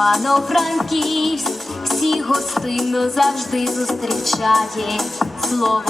Івано-Франківськ всі гостинно завжди зустрічає слово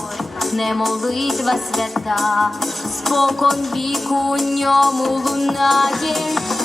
не молитва свята, спокон віку у ньому лунає,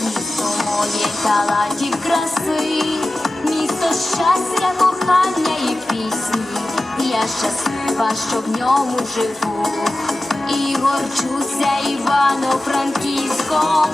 місто моє талантів краси, місто щастя, кохання і пісні. Я щаслива, що в ньому живу. І горчуся Івано-Франківськом,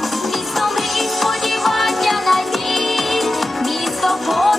місто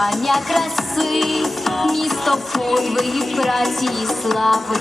кохання, краси, місто подвигів, праці і слави.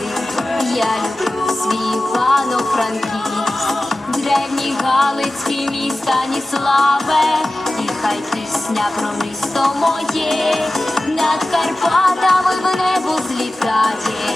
Я люблю свій Івано-Франківськ, древні Галицькі міста, ні славе, і хай пісня про місто моє, над Карпатами в небо злітає.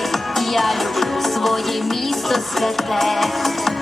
Я люблю своє місто святе,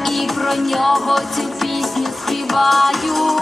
і про нього цю пісню співаю.